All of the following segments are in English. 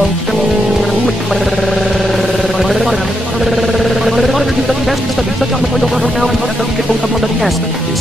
This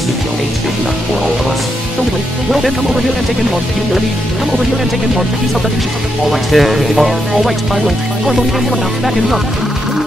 video ain't big enough for all of us. So anyway, well then come over here and take in more. Give me a lead. Come over here and take in more. Piece of the dishes. Alright. Alright, I will. Harmony and Helen now. Back in up.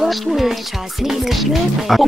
Last words. Try sneeze. Oh,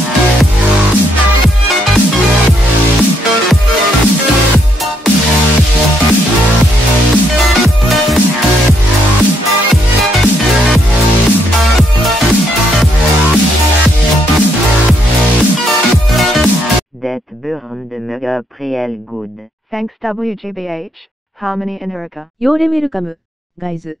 Det burde mega priel good. Thanks WGBH, Harmony and Erica. ヨーレウェルカム、ガイズ。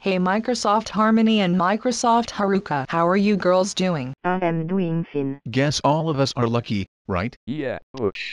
Hey Microsoft Harmony and Microsoft Haruka. How are you girls doing? I am doing fine. Guess all of us are lucky, right? Yeah, Bush.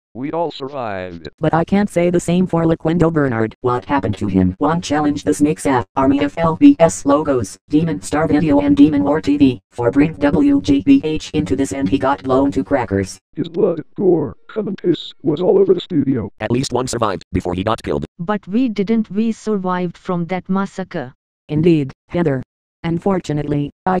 We all survived. But I can't say the same for Loquendo Bernard. What happened to him? One challenge the Snakes F, Army of LBS logos, Demon Star Video and Demon War TV, for bring WGBH into this and he got blown to crackers. His blood, gore, and piss was all over the studio. At least one survived before he got killed. But we didn't we survived from that massacre. Indeed, Heather. Unfortunately, I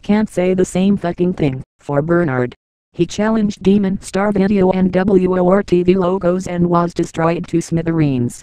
can't say the same fucking thing, for Bernard. He challenged Demon Star Video and WOR TV logos and was destroyed to smithereens.